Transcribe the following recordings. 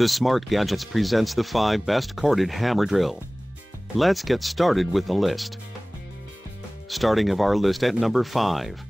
The Smart Gadgets presents the 5 best corded hammer drill. Let's get started with the list. Starting of our list at number 5.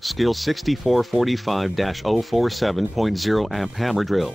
SKIL 6445-047.0 amp hammer drill.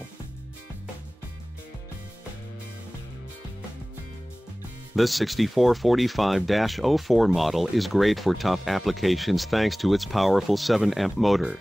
The 6445-04 model is great for tough applications thanks to its powerful 7 amp motor.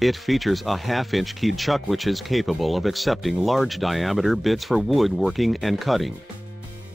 It features a half-inch keyed chuck which is capable of accepting large diameter bits for woodworking and cutting.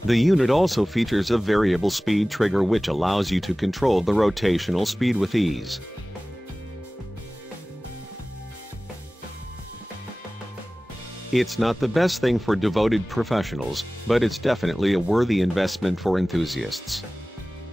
The unit also features a variable speed trigger which allows you to control the rotational speed with ease. It's not the best thing for devoted professionals, but it's definitely a worthy investment for enthusiasts.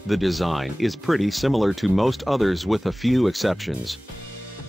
The design is pretty similar to most others with a few exceptions.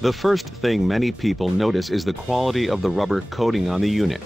The first thing many people notice is the quality of the rubber coating on the unit.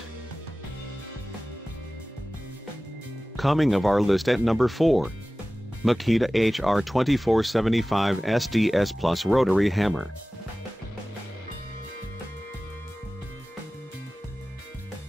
Coming of our list at number 4. Makita HR2475 SDS Plus Rotary Hammer.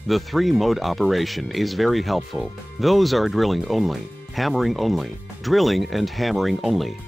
The three-mode operation is very helpful. Those are drilling only, hammering only, drilling and hammering only.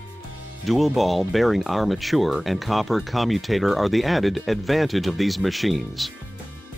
Dual ball bearing armature and copper commutator are the added advantage of these machines.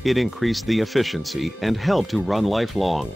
It increased the efficiency and helped to run lifelong.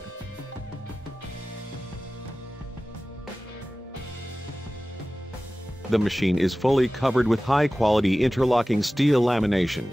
The machine is fully covered with high-quality interlocking steel lamination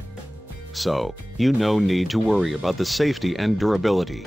so you no need to worry about the safety and durability.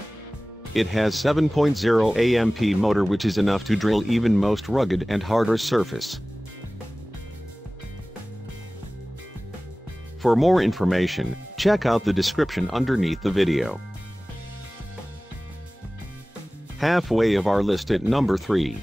It has 7.0 AMP motor which is enough to drill even most rugged and harder surface. For more information, check out the description underneath the video. Halfway of our list at number 3.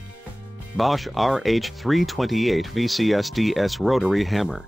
Bosch RH328 VCSDS Rotary Hammer.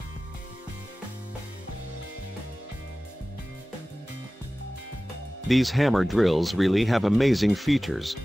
These hammer drills really have amazing features.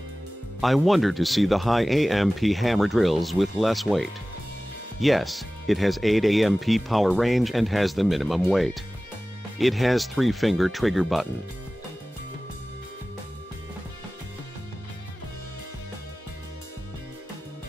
I wonder to see the high AMP hammer drills with less weight. Yes, it has 8 AMP power range and has the minimum weight. It has 3 finger trigger button.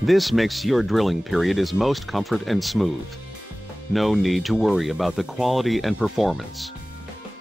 This makes your drilling period is most comfort and smooth. No need to worry about the quality and performance.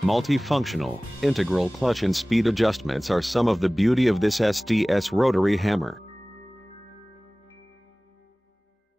Multifunctional, integral clutch and speed adjustments are some of the beauty of this SDS rotary hammer.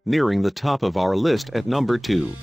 Nearing the top of our list at number 2.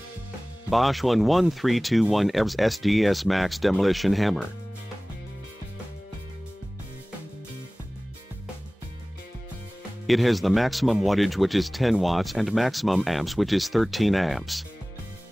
Bosch 11321 EVS SDS Max Demolition Hammer. It has the maximum wattage which is 10 watts and maximum amps which is 13 amps.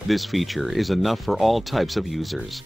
This feature is enough for all types of users.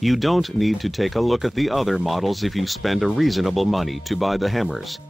You don't need to take a look at the other models if you spend a reasonable money to buy the hammers.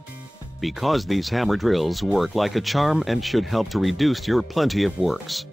Because these hammer drills work like a charm and should help to reduce your plenty of works.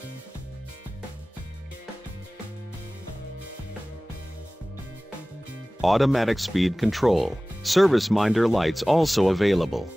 Automatic speed control, service minder lights also available.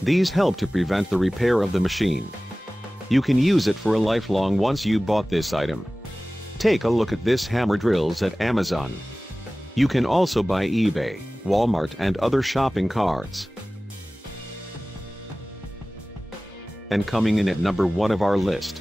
These help to prevent the repair of the machine. You can use it for a lifelong once you bought this item. Take a look at this hammer drills at Amazon. You can also buy eBay, Walmart and other shopping carts. And coming in at number 1 of our list.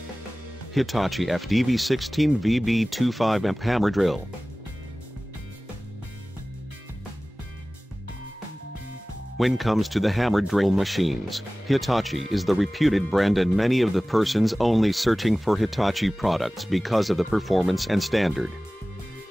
Hitachi FDV16 VB25 amp hammer drill. When comes to the hammer drill machines, Hitachi is the reputed brand and many of the persons only searching for Hitachi products because of the performance and standard.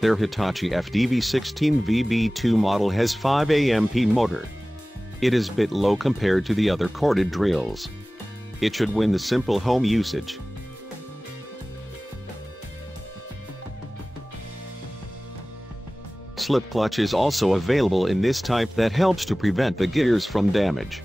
Their Hitachi FDV16 VB2 model has 5 AMP motor. It is bit low compared to the other corded drills. It should win the simple home usage. slip clutch is also available in this type that helps to prevent the gears from damage.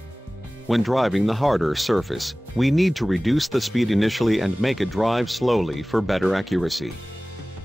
When driving the harder surface, we need to reduce the speed initially and make it drive slowly for better accuracy.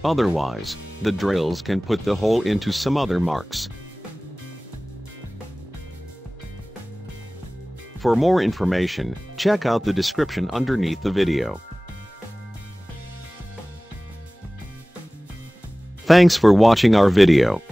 Otherwise, the drills can put the hole into some other marks. For more information, check out the description underneath the video. Thanks for watching our video.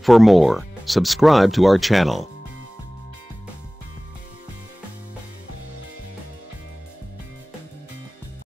For more, subscribe to our channel.